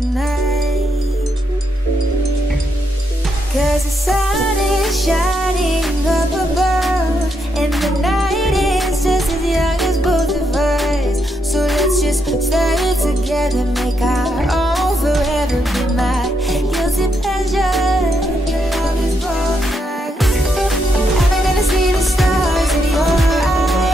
tonight.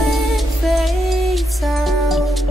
it fades out,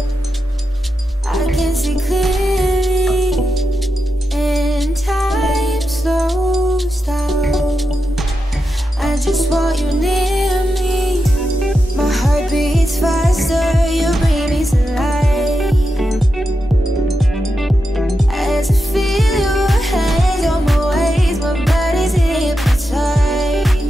I can see clearly.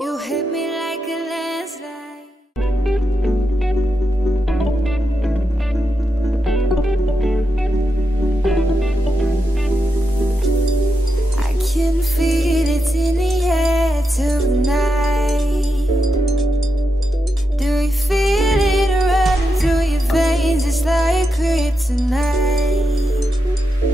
You hit me like a landslide.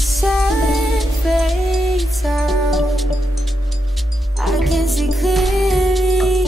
sun fades out, I can see clearly,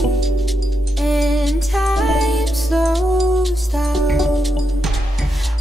and time slows down.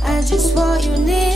I just want you near.